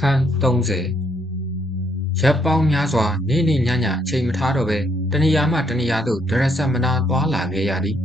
ခန်း30ရပ်ပေါင်းများစွာနေနေညညအချိန်မထားတော့ပဲတဏှာမှတဏှာသို့ဒရဆက်မနာသွားလာခဲ့ရသည်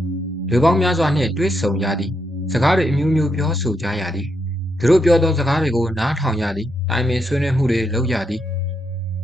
လူပေါင်းများစွာနှင့်တွေ့ဆုံရသည် စကားတွေအမျိုးမျိုးပြောဆိုကြရသည်သူတို့ပြောသောစကားတွေကိုနားထောင်ရသည်တိုင်ပင်ဆွေးနွေးမှုတွေလုပ်ရသည်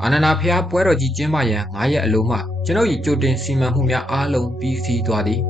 အာနန္ဒာဖျားပွဲတော်ကြီးကျင်းပရန်9ရက်အလုံးမှကျွန်ုပ်၏ကြိုတင်စီမံမှုများအားလုံးပြီးစီးသွားသည်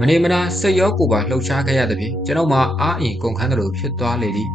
မနေမနာစိတ်ရောကိုယ်ပါလှုပ်ရှားခဲ့ရသဖြင့်ကျွန်ုပ်မှာအားအင်ကုန်ခန်းသလိုဖြစ်သွားလေသည်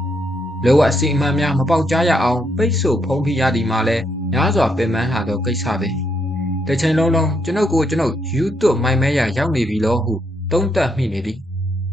လောကအစီအမံများမပေါက်ကြားရအောင်ပိတ်ဆို့ဖုံးဖိရသည်မှာလည်းများစွာပင်ပန်းလာသောကိစ္စပဲတစ်ချိန်လုံးလုံးကျွန်ုပ်ကိုကျွန်ုပ်ယူသွမိုင်မဲရရောက်နေပြီလို့ဟုသုံးသပ်မိနေသည်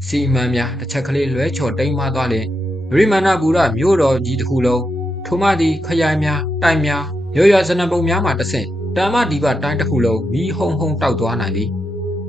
စီအမံများတစ်ချက်ကလေးလွဲချော်တိမ်မသွားလင်ရိမန္နဘူရမြို့တော်ကြီးတစ်ခုလုံးထိုမှသည်ခရိုင်များတိုင်များရွရွစနပုံများမှတဆင့်တာမဒီပတိုင်းတစ်ခုလုံးမီးဟုံဟုံတောက်သွားနိုင်သည်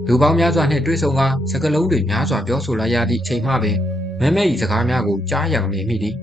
လူပေါင်းများစွာနှင့်တွေ့ဆုံကစကလုံးတွေများစွာပြောဆိုလာရသည့်အချိန်မှပင်မမဲ၏စကားများကိုကြားရနေမိသည်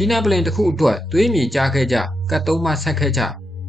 ထီနာပလင်တစ်ခုအတွက်သွေးမြေကြားခဲ့ကြကတ်သုံးမှဆက်ခဲ့ကြ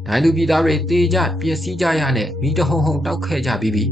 ဒိုင်လူပြည်သားတွေတေကြပျက်စီးကြရနဲ့မိတဟုံဟုံတောက်ခဲ့ကြပြီးပြီ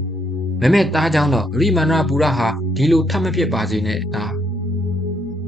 မမဲသားကြောင့်တော့ရိမန္နပူရဟာဒီလိုထပ်မဖြစ်ပါစေနဲ့သား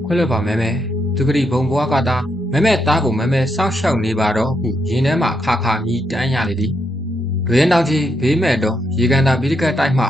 ခွဲလွတ်ပါမဲမဲသူကတိဘုံဘွားကသားမမဲသားကိုမမဲစောက်ရှောက်နေပါတော့ဟုရင်ထဲမှာခါခါမြည်တမ်းရလေသည်ဒွေနောက်ကြီးဘေးမဲ့တော့ရေကန်တာဗိဒကတ်တိုက်မှ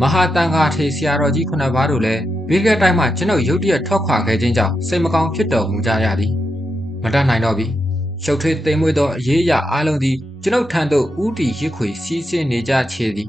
မဟာတန်ခါထေဆရာတော်ကြီးခုနှစ်ပါးတို့လည်း ဗိဒကတ်တိုက်မှကျွန်ုပ်ရုတ်တရက်ထွက်ခွာခဲ့ခြင်းကြောင့်စိတ်မကောင်းဖြစ်တော်မူကြရသည်မတတ်နိုင်တော့ပြီရှုပ်ထွေးသိမ်မွေ့သောအရေးအရာအလုံးသည်ကျွန်ုပ်ထံသို့ဥတီရစ်ခွေစီးဆင်းနေကြချေသည်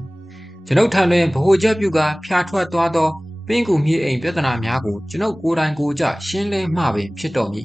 ကျွန်ုပ်ထံတွင်ဗဟိုချက်ပြုကဖျားထွက်သွားသောပင်ကူမြေအိမ်ပြဿနာများကိုကျွန်ုပ်ကိုယ်တိုင်ကိုယ်ကျရှင်းလင်းမှပင်ဖြစ်တော်မူ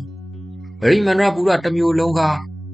ဗရိမန္တပူရတစ်မျိုးလုံးက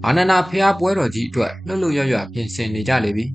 အာနန္ဒဖျားပွဲတော်ကြီးအတွက်လှုပ်လှုပ်ရွရွပြင်ဆင်နေကြလေပြီ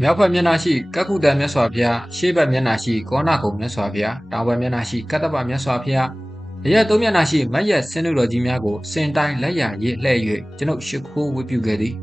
မြောက်ဘက်မျက်နှာရှိကကုတန်မြတ်စွာဘုရားရှေ့ဘက်မျက်နှာရှိကောနာကုံမြတ်စွာဘုရားတောင်ဘက်မျက်နှာရှိကတ္တပမြတ်စွာဘုရားအရက်သုံးမျက်နှာရှိမတ်ရက်ဆင်းတို့တော်ကြီးများကိုစင်တိုင်းလက်ရရည်လှဲ့၍ကျွန်ုပ်ရှိခိုးဝတ်ပြုခဲ့သည်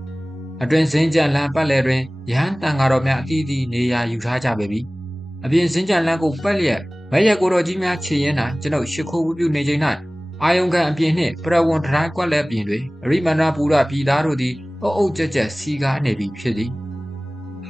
အတွင်စင်းကြံလန်းပတ်လည်တွင်ရဟန်းတန်ဃာတော်များအသီးသီးနေရာယူထားကြပေပြီအပြင်စင်းကြံလန်းကိုပတ်လျက်မရက်ကိုတော်ကြီးများခြေရင်း၌ကျွန်ုပ်ရှိခိုးဝတ်ပြုနေချိန်၌အာယုံကန်အပြင်နှင့်ပရဝွန်ထရိုင်းကွက်လက်ပြင်တွင်အရိမန္ဒပူရပြည်သားတို့သည်အုပ်အုပ်ကြက်ကြက်စီကားနေပြီဖြစ်သည်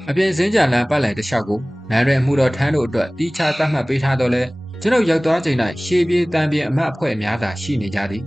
အပြင်စင်းကြံလန်းပတ်လည်တစ်လျှောက်ကိုနိုင်ရဲမှုတော်ထမ်းတို့အတွက်တီးခြားသတ်မှတ်ပေးထားတော့လဲကျွန်ုပ်ရောက်သွားချိန်၌ရှေးပြေးတန်ပြေအမတ်အဖွဲ့အများသာရှိနေကြသည်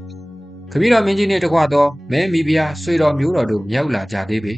ခမီးတော်မင်းကြီးနှင့်တကွသောမဲမီဖျားဆွေတော်မျိုးတော်တို့မြောက်လာကြသေးပေ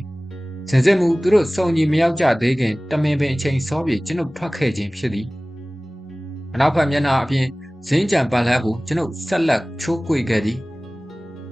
စင်စစ်မှုသူတို့စုံညီမရောက်ကြသေးခင်တမင်ပင်အချိန်စောပြေကျွန်ုပ်ထွက်ခဲ့ခြင်းဖြစ်သည်အနောက်ဘက်မျက်နှာအပြင်ဇင်းကြံပန်လန်းကိုကျွန်ုပ်ဆက်လက်ချိုးကွေခဲ့သည်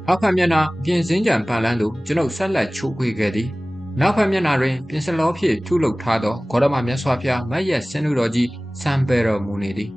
အောက်ဘက်မျက်နှာအပြင်ဇင်းကြံပန်လန်းသို့ကျွန်ုပ်ဆက်လက်ချိုးကွေခဲ့သည် နောက်ဘက်မျက်နှာတွင်ပြင်စလောဖြင့်ထုလုပ်ထားသောဂေါရမမြတ်စွာဘုရားမတ်ရက်ဆင်းနုတော်ကြီးစံပေတော်မူနေသည်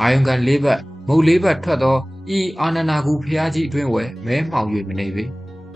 အာယုံကန်လေးဘက်မုတ်လေးဘက်ထွက်သောဤအာနန္ဒာကူဖျားကြီးအတွင်းဝဲမဲမှောင်၍မနေပေ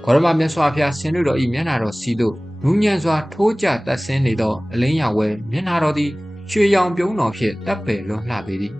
ဂေါရမမြတ်စွာဘုရားဆင်းနုတော်ဤမျက်နှာတော်စီသို့နူးညံ့စွာထိုးကျတက်ဆင်းနေသောအလင်းရောင်ဝဲမျက်နှာတော်သည်ရွှေရောင်ပြုံးတော်ဖြင့်တပ်ပယ်လွန်လှပေသည်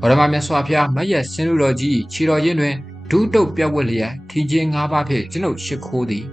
ဗရမမြတ်စွာဘုရားမရက်ဆင်းလူတော်ကြီးခြေတော်ရင်းတွင်ဒုတုတ်ပြက်ဝက်လျက်ထီချင်း၅ပါးဖြင့်ကျွန်ုပ်ရှ िख ိုးသည်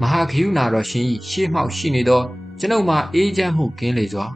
မဟာခရုဏာတော်ရှင်၏ရှေးမှောက်ရှိနေသောကျွန်ုပ်မှာအေးချမ်းမှုကင်းလေစွာ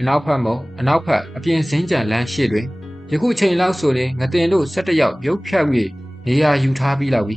အနောက်ဘက်မုံအနောက်ဘက်အပြင်စင်းကြံလမ်းရှိတွင်ယခုချိန်လောက်ဆိုရင်ငတင်တို့၁၁ယောက်ရုပ်ဖြတ်၍နေရာယူထားပြီးလောက်ပြီ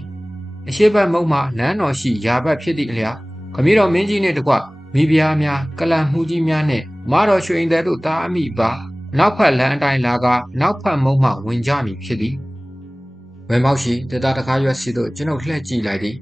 အရှိဘက်မုံမှာနန်းတော်ရှိယာဘက်ဖြစ်သည့်အလျောက်ခမည်းတော်မင်းကြီးနှင့်တကွမိဖုရားများကလန်မှုကြီးများနှင့်မတော်ရွှေရင်တဲ့တို့တာအမိပါနောက်ဖက်လမ်းအတိုင်းလာကနောက်ဖက်မုံမှဝင်ကြမည်ဖြစ်သည်ဝဲမောက်ရှိတတတကားရွက်စီတို့ကျွန်ုပ်လှည့်ကြည့်လိုက်သည်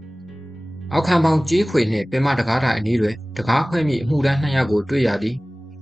အောက်ခံပေါင်းကြီးခွေနှင့်ပင်မတကားတိုင်အနည်းတွင်တကားခွဲမိအမှုတန်းနှစ်ယောက်ကိုတွေ့ရသည်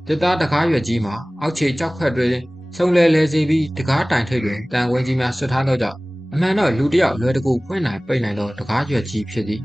တတတကားရွက်ကြီးမှာအောက်ခြေကြောက်ခတ်တွင်ဆုံလဲလဲစီပြီးတကားတိုင်ထိပ်တွင်တန်ဝဲကြီးများဆွတ်ထားသောကြောင့်အမှန်တော့လူတစ်ယောက်လွယ်တကူဖွင့်နိုင်ပိတ်နိုင်သောတကားရွက်ကြီးဖြစ်သည်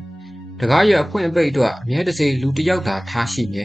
တကားရွက်အဖွင့်ပိတ်အတွက်အမြဲတစေလူတစ်ယောက်သာထားရှိမြဲ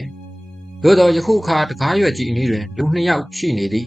သို့သောယခုအခါတကားရွက်ကြီးအနည်းတွင်လူနှစ်ယောက်ရှိနေသည်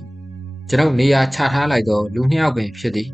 ကျွန်ုပ်နေရာချထားလိုက်သောလူနှစ်ယောက်ပင်ဖြစ်သည်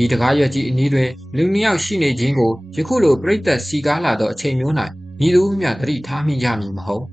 ဤတကားရွက်ကြီးအနည်းတွင်လူနှစ်ယောက်ရှိနေခြင်းကိုယခုလိုပြိသက်စီကားလာသောအချိန်မျိုး၌ဤသူမျှသတိထားမိကြမည်မဟုတ်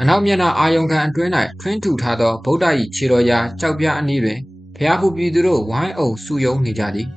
အနောက်မျက်နှာအာယုံခံအတွင်း၌ထွင်းထူထားသောဗုဒ္ဓ၏ခြေတော်ရာကြောက်ပြားအနည်းတွင်ဖျားဖူပြည်သူတို့ဝိုင်းအုံစုယုံနေကြသည်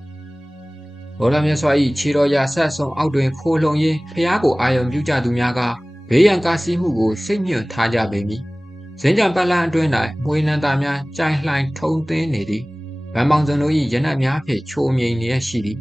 ဘောလမြတ်စွာ၏ခြေတော်ရာဆက်ဆုံအောက်တွင်ခိုးလုံရင်းဖျားကိုအာယုံပြုကြသူများကဘေးရန်ကားစီးမှုကိုစိတ်ညွတ်ထားကြပေမည်ဇင်းကြံပလန်အတွင်း၌မွေနန္တာများကြိုင်လှိုင်ထုံသင်းနေသည် ဗန်မောင်စံတို့၏ရနက်များဖြင့်ချိုမြိန်နေရရှိသည်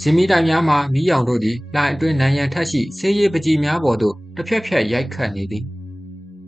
ဇင်မီတိုင်များမှာမိယောင်တို့သည်လိုင်အတွင်းနံရံထက်ရှိဆေးရည်ပကြီးများပေါ်သို့တစ်ဖြက်ဖြက်ရိုက်ခတ်နေသည်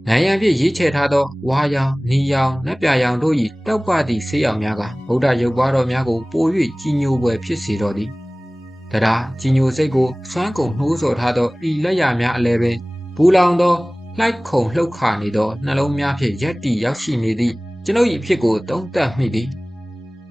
နိုင်ရန်ဖြင့်ရေးချယ်ထားသောဝါရောင်၊နီရောင်၊နတ်ပြရောင်တို့၏တောက်ပသည့်ဆေးရောင်များကဗုဒ္ဓရုပ်ပွားတော်များကိုပို၍ကြီးညိုပွဲဖြစ်စေတော်သည်။တရားကြီးညိုစိတ်ကိုစွမ်းကုန်နှိုးဆော်ထားသောဤလက်ရများအလဲပင်ဘူလောင်သောလိုက်ခုံလှုပ်ခါနေသောနှလုံးများဖြင့်ရက်တီရောက်ရှိနေသည့်ကျွန်ုပ်၏အဖြစ်ကိုတုံးတက်မိသည်။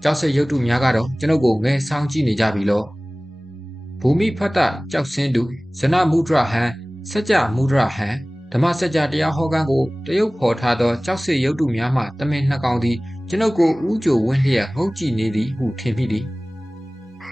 ကြောက်စိတ်ရုပ်တုများကတော့ကျွန်ုပ်ကိုငဲဆောင်ကြည့်နေကြပြီလို့ဘူမိဖတ်တကြောက်စင်းတူဇနမုဒရဟံစัจ जा မုဒရဟံဓမ္မစကြာတရားဟောကန်းကိုတရုတ်ဖော်ထားသောကြောက်စစ်ရုပ်တုများမှတမင်နှစ်ကောင်သည်ကျွန်ုပ်ကိုဥကြိုဝင်းလျက်ငုတ်ကြည့်နေသည်ဟုထင်မိသည်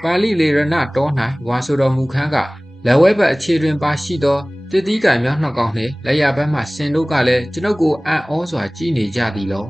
ပါဠိလေရဏတော၌ဝါဆိုတော်မူခန်းကလက်ဝဲဘက်အခြေတွင်ပါရှိသောတတိကံများနှစ်ကောင်နှင့်လက်ရဘက်မှဆင်တို့ကလည်းကျွန်ုပ်ကိုအံ့ဩစွာကြည့်နေကြသည်လော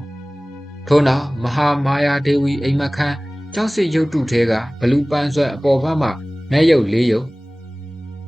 ထို့နောက်မဟာမာယာဒေဝီအိမ်မက်ခန်းကြောက်စစ်ရုပ်တုထဲကဘလူပန်းဆွဲအပေါ်ဘက်မှမဲ့ရုပ်လေးရုပ်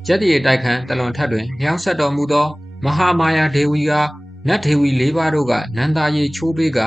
ရက်တရေတိုက်ခန်းတလွန်ထက်တွင်လျောင်းဆက်တော်မူသော မဟာမာယာဒေဝီကနတ်ဒေဝီလေးပါးတို့ကနန္တာရီချိုးပေးက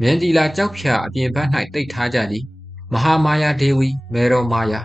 မြန်တီလာကြောက်ဖြာအပြင်ဘက်၌တိတ်ထားကြသည်မဟာမာယာဒေဝီမေရောမာယာ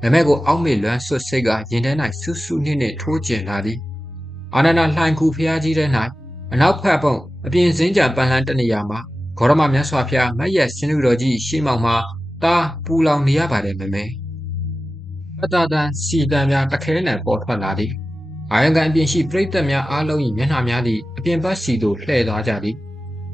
မမဲကိုအောက်မေ့လွမ်းဆွတ်စိတ်ကရင်ထဲ၌ဆူဆူနှင့်နှင့်ထိုးကျင်လာသည်အာနန္ဒလှိုင်ခုဖျားကြီးတဲ့၌အနောက်ဖက်ပုံအပြင်စင်းကြံပန်လန်းတနေရာမှာ ဂေါရမမြတ်စွာဘုရားမက်ရက်စင်လူတော်ကြီးရှေးမောင်မှာတာပူလောင်နေရပါတယ်မမဲပတတန်စီတံများတခဲနဲ့ပေါ်ထွက်လာသည်အာယံကန်အပြင်ရှိပြိတ္တများအားလုံး၏မျက်နှာများသည်အပြင်ဘက်စီသို့လှည့်သွားကြသည်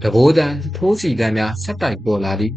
တဘိုးတန်ထိုးစီတန်များဆက်တိုက်ပေါ်လာသည်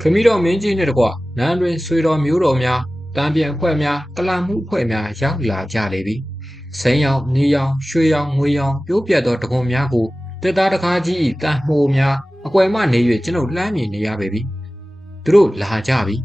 ခမီးတော်မင်းကြီးနှင့်တကွနန်းတွင်ဆွေတော်မျိုးတော်များတံပြန်အဖွဲ့များကလမှုအဖွဲ့များရောက်လာကြလေပြီစိန်ရောင်နေရောင်ရွှေရောင်ငွေရောင်ပြိုးပြတ်သောတကွန်များကိုတက်သားတကားကြီး၏တန်မှုများအ ကွယ်မှနေ၍ကျွန်ုပ်လှမ်းမြင်နေရပေပြီသူတို့လာကြပြီ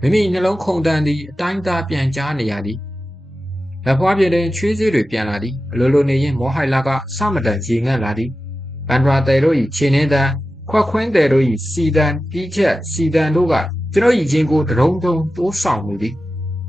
မိမိနှလုံးခုန်တန်သည်အတိုင်းသားပြန်ကြားနေရသည်လက်ဖွားပြတဲ့ချွေးစည်းတွေပြန်လာသည်အလိုလိုနေရင်မောဟိုင်လာကစမတန်ရေငန့်လာသည်ဘန်ဒရာတဲတို့၏ခြေနှင်းတန်းခွက်ခွင်းတဲတို့၏စီတန်ပြီးချက်စီတန်တို့ကကျွန်တော်၏ရင်ကိုတရုံတုံတိုးဆောင်နေသည်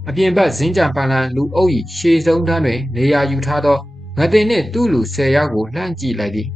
အပြင်ဘက်ဇင်းကြံပန်လန်လူအုပ်၏ရှေဆုံးတန်းတွင်နေရာယူထားသောငတင်နှင့်သူ့လူဆယ်ယောက်ကိုလှမ်းကြည့်လိုက်သည်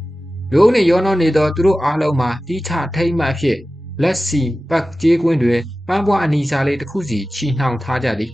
လူအုပ်နှင့်ရောနှောနေသောသူတို့အားလုံးမှာတီးချထိမ့်မှအဖြစ်လက်စီပတ်ကျေးကွင်းတွင်ပန်းပွားအနီစာလေးတစ်ခုစီချီနှောင်ထားကြသည်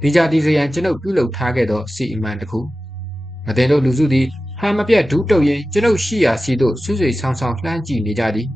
ဒီကြဒီစရန်ကျွန်ုပ်ပြုလုပ်ထားခဲ့သောစီအမံတစ်ခုမတင်တို့လူစုသည်ဟန်မပြတ်ဒူးတုပ်ရင်ကျွန်ုပ်ရှိရာစီသို့ဆွဆွဆောင်းဆောင်းလှမ်းကြည့်နေကြသည်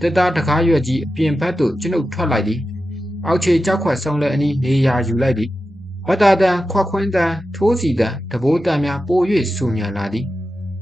တက်သားတကားရွက်ကြီးအပြင်ဘက်သို့ကျွန်ုပ်ထွက်လိုက်သည်အောက်ခြေကြောက်ခွက်ဆုံးလည်းအနီးနေရာယူလိုက်သည်ဝတ္တတန်ခွက်ခွင်းတန်ထိုးစီတန်တဘိုးတန်များပို၍ဆူညံလာသည်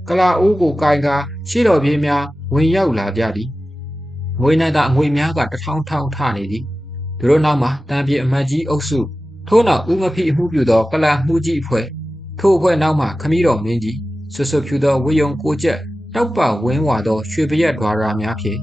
ကလာအိုးကိုကင်ကာရှေ့တော်ပြေးများဝင်ရောက်လာကြသည်ငွေနဲ့သာအငွေများကတထောင်းထောင်းထနေသည်သူတို့နောက်မှာတန်ပြေအမတ်ကြီးအုပ်စုထို့နောက်ဦးငဖိအမှုပြုသောကလာမှုကြီးအဖွဲ့ထို့အဖွဲ့နောက်မှခမည်းတော်မင်းကြီးဆွဆွဖြူသောဝေယုံကိုကျက်တောက်ပဝင်းဝါသောရွှေပရက်ဒွါရာများဖြင့်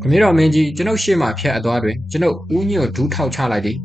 ခမည်းတော်မင်းကြီးကျွန်ုပ်ရှေ့မှဖြတ်အသွားတွင်ကျွန်ုပ်ဦးညွတ်ဒူးထောက်ချလိုက်သည်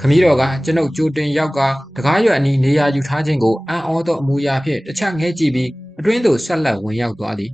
ခမည်းတော်ကကျွန်ုပ်ကြိုတင်ရောက်ကတကားရွက်အနီးနေရာယူထားခြင်းကိုအံ့ဩသောအမူအရာဖြင့်တစ်ချက်ငဲကြည့်ပြီး အတွင်းသို့ဆက်လက်ဝင်ရောက်သွားသည်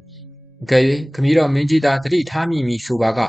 အကယ်၍ခမည်းတော်မင်းကြီးသာတတိထားမိမိဆိုပါက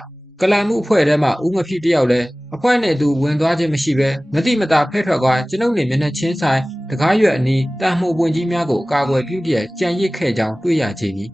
ကလန်မှုအဖွဲ့ထဲမှာဦးငဖိတယောက်လဲအဖွဲ့နဲ့သူဝင်သွားခြင်းမရှိဘဲမတိမတာဖဲ့ထွက်သွားကျွန်ုပ်နေမျက်နှာချင်းဆိုင်တကားရွက်အနီးတန်မှုပွင့်ကြီးများကိုအကာအကွယ်ပြုတည်ကြံရစ်ခဲ့ကြောင်းတွေ့ရခြင်းသည်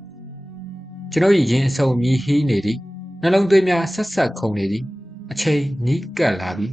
ကျွန်ုပ်၏ရင်အစုံမြည်ဟီးနေသည်နှလုံးသွေးများဆက်ဆက်ခုန်နေသည်အချိန်နီးကပ်လာပြီ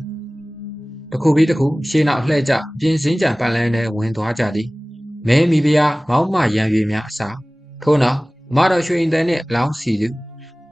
တခုပြီးတခုရှေးနောက်လှည့်ကြပြင်စင်းကြံပန်လန်းထဲဝင်သွားကြသည် မဲမိဖုရားမောင်းမရံရွေများအစားထို့နောက်မတော်ရွှေရင်တဲ့နှင့်အလောင်းစီသူ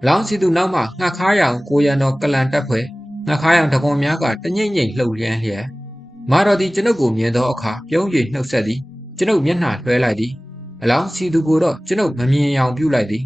လောင်းစီသူနောက်မှငှက်ခါရောင်ကိုရံတော်ကလန်တက်ဖွဲ့ငှက်ခါရောင်တကွန်များကတညိမ့်ညိမ့်လှုပ်လျန်းလျက်မာတော်သည်ကျွန်ုပ်ကိုမြင်သောအခါပြုံး၍နှုတ်ဆက်သည်ကျွန်ုပ်မျက်နှာလွှဲလိုက်သည်အလောင်းစီသူကိုတော့ကျွန်ုပ်မမြင်အောင်ပြုလိုက်သည်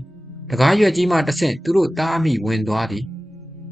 တကားရွက်ကြီးမှတဆင့်သူတို့တားမိဝင်သွားသည်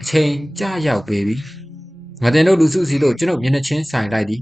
အချိန်ကြာရောက်ပေပြီငတင်တို့လူစုစီတို့ကျွန်ုပ်မျက်နှာချင်းဆိုင်လိုက်သည်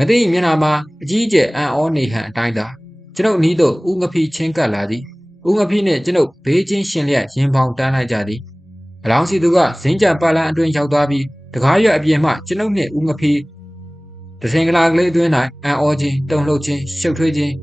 ငတိမျက်နှာမှာအကြီးအကျယ်အံ့ဩနေဟန်အတိုင်းသာကျွန်ုပ်နီးတို့ဦးငဖိချင်းကပ်လာသည်ဦးငဖိနှင့်ကျွန်ုပ်ဘေးချင်းရှင်လျက်ရင်ပေါင်တန်းလိုက်ကြသည်အလောင်းစီသူကဇင်းကြံပါလန်အတွင်းရောက်သွားပြီးတကားရွက်အပြင်မှကျွန်ုပ်နှင့်ဦးငဖိတထင်ကလာကလေးအတွင်း၌အံ့ဩခြင်းတုန်လှုပ်ခြင်းရှုပ်ထွေးခြင်း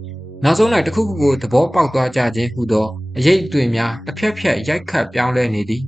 နောက်ဆုံး၌တစ်ခုခုကိုသဘောပေါက်သွားကြခြင်းဟူသောအရေးအသွင်များတစ်ဖြက်ဖြက်ရိုက်ခတ်ပြောင်းလဲနေသည်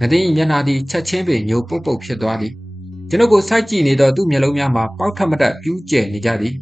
ငသိန်းမျက်နာသည်ချက်ချင်းပင်ညိုပုတ်ပုတ်ဖြစ်သွားသည် ကျွန်ုပ်ကိုစိုက်ကြည့်နေသောသူ့မျက်လုံးများမှာပေါက်ထမတ်ပြူးကျဲနေကြသည်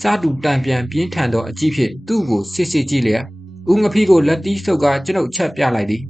စားတူတံပြန်ပြင်းထန်သောအကြည့်ဖြင့်သူ့ကိုစစ်စစ်ကြည့်လျက်ဦးငဖိကိုလက်တီးဆုပ်ကကျွန်ုပ်ချက်ပြလိုက်သည်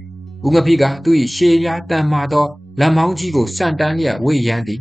ဦးငဖိကသူ့၏ရှေးပြားတန်မာသောလက်မောင်းကြီးကိုစန့်တန်းလျက်ဝေ့ရမ်းသည်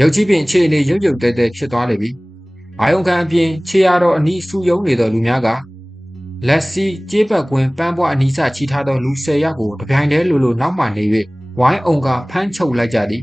ရုပ်ကြီးပင်ခြေအနေရုပ်ရုပ်တဲတဲဖြစ်သွားလေပြီအာယုံခံအပြင်ခြေရတော်အနီးဆူယုံနေသောလူများကလက်စီကြေးပတ်ကွင်းပန်းပွားအနီးစချီထားသောလူ၁၀ယောက်ကိုတပြိုင်တည်းလိုလိုနောက်မှနေ၍ဝိုင်းအောင်ကဖမ်းချုပ်လိုက်ကြသည်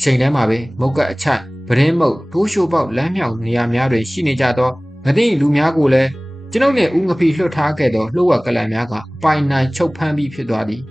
ချိန်ထဲမှာပဲမုတ်ကအချိုက်ပရင်းမုတ်တိုးရှိုးပေါက်လမ်းမြောက်နေရာများတွင်ရှိနေကြသောမသိလူများကိုလည်းကျွန်ုပ်နှင့်ဦးငဖီလွှတ်ထားခဲ့သောလှုပ်ဝက်ကလန်များကအပိုင်နိုင်ချုပ်ဖမ်းပြီးဖြစ်သွားသည်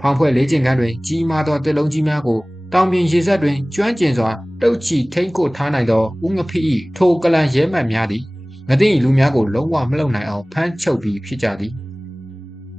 ဖောင်ဖွဲ့လေးကျင်ကန်းတွင်ကြီးမားသောတစ်လုံးကြီးများကိုတောင်ပြင်ရေဆက်တွင်ကျွမ်းကျင်စွာတုတ်ချီထိမ့်ကိုထားနိုင်သောဦးငဖီ၏ထိုကလန်ရဲမှတ်များသည်မသိလူများကိုလုံးဝမလုံနိုင်အောင်ဖမ်းချုပ်ပြီးဖြစ်ကြသည်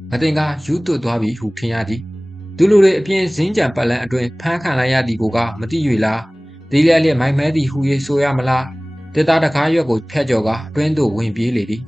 မသိကယူသွတ်သွားပြီဟုထင်ရသည် သူလူတွေအပြင်ဇင်းကြံပတ်လန်းအတွင်ဖမ်းခံလိုက်ရသည်ကိုကမသိ၍လားဒီလျက်လျက်မိုင်မဲသည်ဟူ၍ဆိုရမလားတေတာတကားရွက်ကိုဖျက်ကျော်ကတွင်းသို့ဝင်ပြေးလေသည်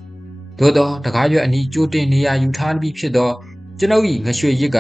သို့သောတကားရွက်အနီးကြိုတင်နေရာယူထားပြီးဖြစ်သောကျွန်ုပ်၏ငရွှေရစ်က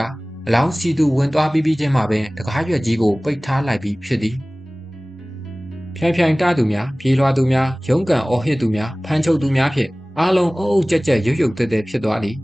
အလောင်းစီသူဝင်သွားပြီးပြီးချင်းမှပင်တကားရွက်ကြီးကိုပိတ်ထားလိုက်ပြီးဖြစ်သည်ဖြိုင်ဖြိုင်တသူများပြေးလွှားသူများရုံးကန်အော်ဟစ်သူများဖမ်းချုပ်သူများဖြင့်အားလုံးအုပ်အုပ်ကြက်ကြက်ရုပ်ရုပ်တဲတဲဖြစ်သွားသည်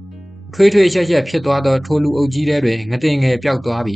ထွေးထွေးရက်ရက်ဖြစ်သွားသောထိုလူအုပ်ကြီးတဲတွင်ငတင်ငယ်ပျောက်သွားပြီ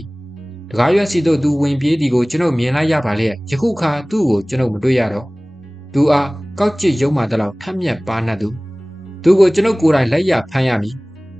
တကားရွက်စီတို့သူဝင်ပြေးသည်ကိုကျွန်ုပ်မြင်လိုက်ရပါလျက်ယခုခါသူ့ကိုကျွန်ုပ်မတွေ့ရတော့သူအားကောက်ကျစ်ရုံမှတလောက်ထက်မြက်ပါနှက်သူသူကိုကျွန်ုပ်ကိုယ်တိုင်လိုက်ရဖမ်းရမည်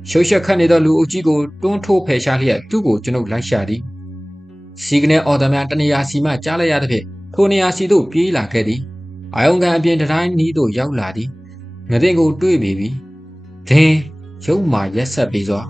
ရှုပ်ရှက်ခတ်နေသောလူအုပ်ကြီးကိုတွန်းထိုးဖယ်ရှားလျက်သူ့ကိုကျွန်ုပ်လိုက်ရှာသည်စီကနေအော်ဒမြန်တနေရာစီမှကြားလိုက်ရသဖြင့်ထိုနေရာစီသို့ပြေးလာခဲ့သည်အာယုံကန်အပြင်တိုင်းနီးသို့ရောက်လာသည်ငတဲ့ကိုတွေ့ပြီပြီဒင်း ရုပ်မာရက်ဆက်ပြီးစွာ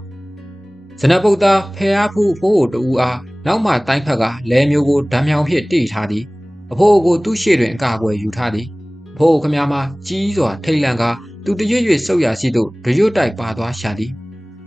ဇနပုတ်သားဖះဖူးဖိုးကိုတူအားနောက်မှတိုင်းဖက်ကလဲမျိုးကိုဓာမြောင်ဖြစ်တိထားသည်အဖိုးကိုသူ့ရှေ့တွင်အကာအကွယ်ယူထားသည်အဖိုးခမည်းမကြီးစွာထိတ်လန့်ကာသူတရွရွဆုပ်ရရှိသို့ဒရွတ်တိုက်ပါသွားရှာသည်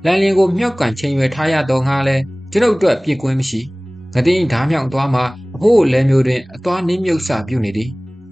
လန်လင်ကိုမြောက်ကန်ချိန်ရွယ်ထားရတော့ငါလဲကျွန်ုပ်အတွက်ပြစ်ကွင်းမရှိငတိဓာမြောင်သွားမှာအဖိုးလဲမျိုးတွင်အသွားနင်းမြုပ်စာပြုနေသည်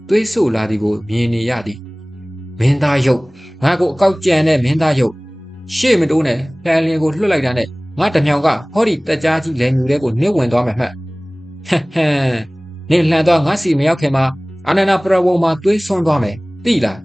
သွေးဆိုလာသည်ကိုမြင်နေရသည်မင်းသားရုပ်ငါကိုအကောက်ကြံတဲ့မင်းသားရုပ် ရှေ့မတိုးနဲ့လန်လင်ကိုလွှတ်လိုက်တာနဲ့ငါတမြောင်ကဟောဒီတက်ကြားကြီးလဲမျိုးတဲ့ကိုနှိမ့်ဝင်သွားမယ်မှတ်ဟမ်ဟမ်နေလှန်တော့ငါစီမရောက်ခင်မှာအာနန္ဒပရဝုံမှာသွေးဆွန်းသွားမယ်သိလား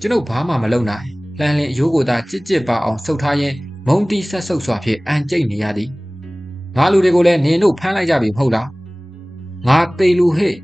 ကျွန်ုပ်ဘာမှမလုပ်နိုင်လှန်လင်အယိုးကိုသာကြစ်ကြစ်ပါအောင်ဆုတ်ထားရင်းမုံတီဆက်ဆုပ်စွာဖြင့်အန်ကျိတ်နေရသည်ငါလူတွေကိုလည်းနင်တို့ဖမ်းလိုက်ကြပြီမဟုတ်လားငါတေလူဟဲ့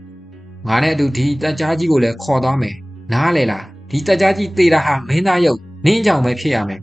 ငါနဲ့အတူဒီတက်ကြားကြီးကိုလည်းခေါ်သွားမယ်နားလေလားဒီတက်ကြားကြီးတေတာဟာမင်းသားရုပ် နင်းကြောင်ပဲဖြစ်ရမယ်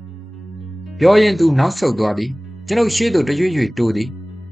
ပြောရင်သူနောက်ဆုတ်သွားသည်ကျွန်ုပ်ရှေ့သို့တရွေ့ရွေ့တိုးသည်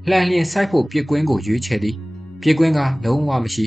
လှန်လျင်ဆိုင်ဖို့ပြစ်ကွင်းကိုရွေးချယ်သည်ပြစ်ကွင်းကလုံးဝမရှိ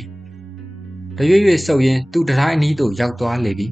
တရွေ့ရွေ့ဆုပ်ရင်းသူတတိုင်းအနီးသို့ရောက်သွားလေပြီ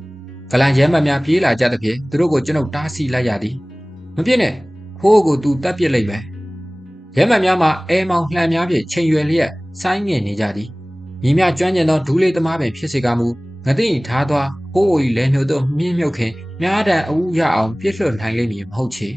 ဂလန်ရဲမတ်များပြေးလာကြသဖြင့်သူတို့ကိုကျွန်ုပ်တားဆီးလိုက်ရသည်မပြစ်နဲ့ဖိုးကိုသူတတ်ပစ်လိုက်မယ်ရဲမတ်များမှာအဲမောင်လှန်များဖြင့်ချိန်ရွယ်လျက်ဆိုင်းငင်နေကြသည်မိမြကျွမ်းကျင်သောဒူးလေးသမားပင်ဖြစ်စေကမူငသိထားသောဟိုးအိုဤလဲမျိုးတို့မြင့်မြုပ်ခင် များတန်အဝူရအောင်ပြစ်လွှတ်နိုင်လိမ့်မည်မဟုတ်ချေ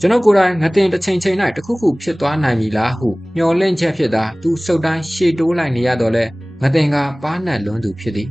ကျွန်ုပ်ကိုယ်တိုင်ငတင်တစ်ချိန်ချိန်၌တခုခုဖြစ်သွားနိုင်ပြီလားဟုမျော်လင့်ချက်ဖြစ်သာသူစုတ်တိုင်းရှေ့တိုးလိုက်နေရတော့လဲငတင်ကပါးနတ်လွန်းသူဖြစ်သည်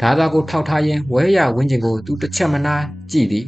ဒါသာကိုထောက်ထားရင်းဝဲရဝင်းကျင်ကိုသူတစ်ချက်မနာကြည့်သည်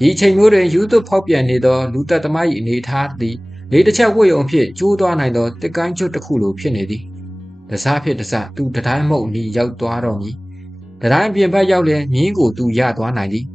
ဒီချိန်မျိုးတွင်ယူသွဖောက်ပြန်နေသောလူသက်သမား၏အနေထားသည်လေးတစ်ချက်ဝှေ့ုံဖြင့်ကျိုးသွားနိုင်သောတစ်ကိုင်းကျွတ်တစ်ခုလိုဖြစ်နေသည်တစားဖြစ်တစားသူတတိုင်းမုတ်နီရောက်သွားတော့မည် တတိုင်းပြင်ဘက်ရောက်လျင်မြင်းကိုသူရသွားနိုင်သည်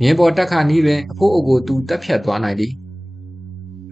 မြင်းပေါ်တက်ခါနီးတွင်အဖို့အုပ်ကိုသူတက်ဖြတ်သွားနိုင်သည်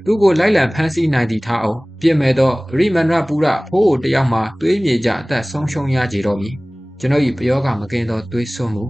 သူကိုလိုက်လံဖမ်းဆီးနိုင်သည့်ထားအောင်ပြင်မဲ့သောရိမန္ဒပူရအဖို့အုပ်တယောက်မှသွေးမြေကြအသက်ဆုံးရှုံးရကြတော်မည်ကျွန်ုပ်၏ပယောဂမကင်းသောသွေးဆွမှု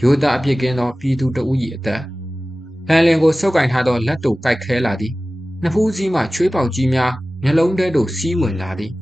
ရိုးသားအပြစ်ကင်းသောပြည်သူတဦး၏အသက်ဟန်လင်ကိုဆုပ်ကင်ထားသောလက်တို့ကိုက်ခဲလာသည်နှစ်ဖူးစည်းမှချွေးပေါက်ကြီးများမျက်လုံးထဲသို့စီးဝင်လာသည်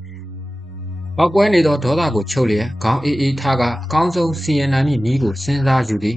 ပောက်ကွဲနေသောဒေါသကိုချုပ်လျက်ခေါင်းအေးအေးထားကအကောင်းဆုံးစီရင်နိုင်မည့်နည်းကိုစဉ်းစားယူသည်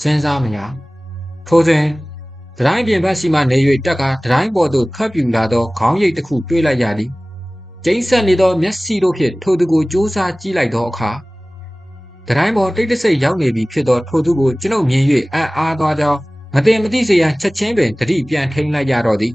စဉ်းစားမရထိုစဉ်ဒတိုင်းပြင်ဘက်စီမှနေ၍တက်ကဒတိုင်းပေါ်သို့ထွက်ပြူလာသောခေါင်းရိပ်တစ်ခုတွေးလိုက်ရသည်ကျိန်းဆက်နေသောမျက်စိတို့ဖြင့်ထိုသူကိုစူးစမ်းကြည့်လိုက်သောအခါဒတိုင်းပေါ်တိတ်တဆိတ်ရောက်နေပြီဖြစ်သောထိုသူကိုကျွန်ုပ်မြင်၍အံ့အားသွားကြောင်းမတင်မသိစေရန်ချက်ချင်းပင်တတိပြန်ထိန်လိုက်ရတော့သည်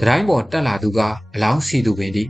ဒတိုင်းပေါ်တက်လာသူကအလောင်းစီသူပင်သည်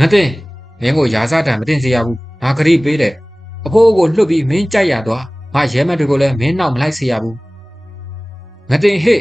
ငတင် မင်းကိုရာဇတံမတင်စေရဘူးငါခရီးပေးတယ်အဖိုးကိုလှုပ်ပြီးမင်းကြိုက်ရသွားငါရဲမတ်တွေကိုလည်းမင်းနောက်မလိုက်စေရဘူးငတင်ဟေ့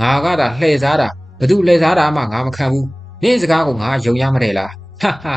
ငါကသာလှည့်စားတာဘသူလှည့်စားတာမှငါမခံဘူးနင်းစကားကိုငါယုံရမတယ်လားဟာဟာ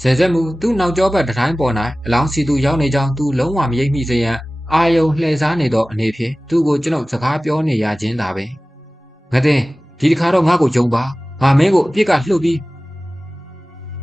ဇေဇက်မူသူ့နောက်ကျောဘက်တိုင်းပေါ်၌အလောင်းစီသူရောက်နေကြောင်းသူလုံးဝမရိပ်မိစေရန်အာယုံလှည့်စားနေသောအနေဖြင့်သူ့ကိုကျွန်ုပ်စကားပြောနေရခြင်းသာပဲငတင်ဒီတစ်ခါတော့ငါ့ကိုယုံပါငါမင်းကိုအပြစ်ကလှုပ်ပြီး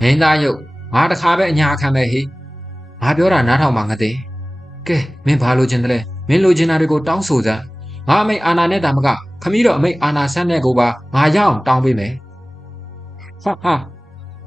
မင်းသားရုပ်ငါတခါပဲအညာခံပဲဟေးငါပြောတာနားထောင်ပါငတင်ကဲမင်းဘာလို့ခြင်းတလဲမင်းလိုချင်တာတွေကိုတောင်းဆိုစမ်းငါအမိတ်အာနာနဲ့တာမကခမည်းတော်အမိတ်အာနာဆန်းတဲ့ကိုပါငါရအောင်တောင်းပေးမယ်ဟာဟာ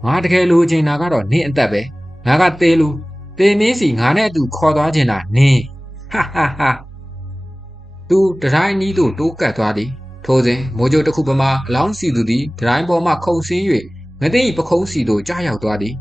ငါတကယ်လိုချင်တာကတော့နင့်အသက်ပဲငါကသေးလူသေမင်းစီငါနဲ့အတူခေါ်သွားချင်တာနင်းဟာဟာဟာသူတတိုင်းနီးသို့တိုးကပ်သွားသည်ထိုစဉ်မိုးကြိုတစ်ခုပမာအလောင်းစီသူသည်တတိုင်းပေါ်မှခုန်ဆင်း၍ ငသိပခုံးစီသို့ကြားရောက်သွားသည်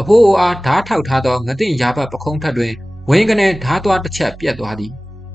အဖိုးအိုအားဓားထောက်ထားသောငသိရာဘတ်ပခုံးထက်တွင်ဝင်းကနေဓားသွားတစ်ချက်ပြက်သွားသည်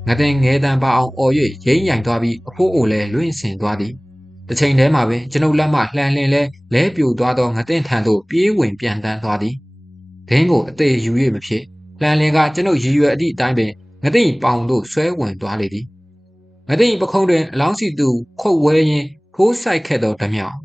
ငသိငဲတန်ပါအောင်អော်၍ရိမ့်ရိုင်သွားပြီးအဖိုးအိုလည်းလွင့်စင်သွားသည်တစ်ချိန်တည်းမှာပင်ကျွန်ုပ်လက်မှလှန်လင်းလဲလဲပြိုသွားသောငသိထံသို့ပြေးဝင်ပြန်တန်းသွားသည်ဒင်းကိုအသေးယူ၍မဖြစ်လှန်လင်းကကျွန်ုပ်ရည်ရွယ်အသည့်အတိုင်းပင်ငသိပေါင်သို့ဆွဲဝင်သွားလေသည်ငသိပခုံးတွင်အလောင်းစီသူခုတ်ဝဲရင်းထိုးဆိုင်ခဲ့သောဓမြောင်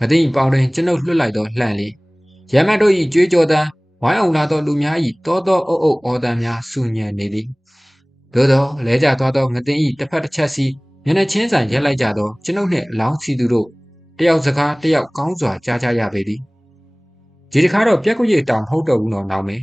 ငသိပေါင်တွင်ကျွန်ုပ်လွတ်လိုက်သောလှန်လင်းရမတ်တို့၏ကြွေးကြော်သံဝိုင်းအောင်လာသောလူများ၏တောတောအုပ်အုပ်အော်တန်များဆူညံနေသည်သို့သောလဲကျသွားသောငသိ၏တစ်ဖက်တစ်ချက်စီမျက်နှာချင်းဆိုင်ရက်လိုက်ကြသောကျွန်ုပ်နှင့်အလောင်းစီသူတို့တယောက်စကားတယောက်ကောင်းစွာကြားကြရပေသည်ဒီတစ်ခါတော့ပြက်ကွက်ရတောင်မဟုတ်တော့ဘူးတော့နောက်မယ်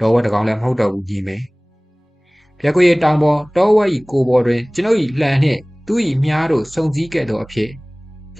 တော်ဝက်တကောင်လည်းမဟုတ်တော့ဘူးကြီးမယ်ပြက်ကွက်ရတောင်ပေါ်တော်ဝက်၏ကိုပေါ်တွင်ကျွန်ုပ်၏လှန်နှင့်သူ၏မြားတို့စုံစည်းခဲ့သောအဖြစ်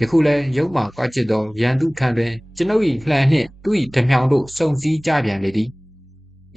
ယခုလည်းရုပ်မှကွာချစ်သောရန်သူခံတွင်ကျွန်ုပ်၏လှန်နှင့်သူ၏ဓမြောင်တို့စုံစည်းကြပြန်လေသည်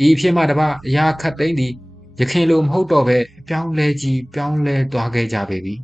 ဤဖြစ်မှတပါအရာခတ်သိမ်းသည်ယခင်လိုမဟုတ်တော့ဘဲအပြောင်းလဲကြီးပြောင်းလဲသွားခဲ့ကြပေပြီ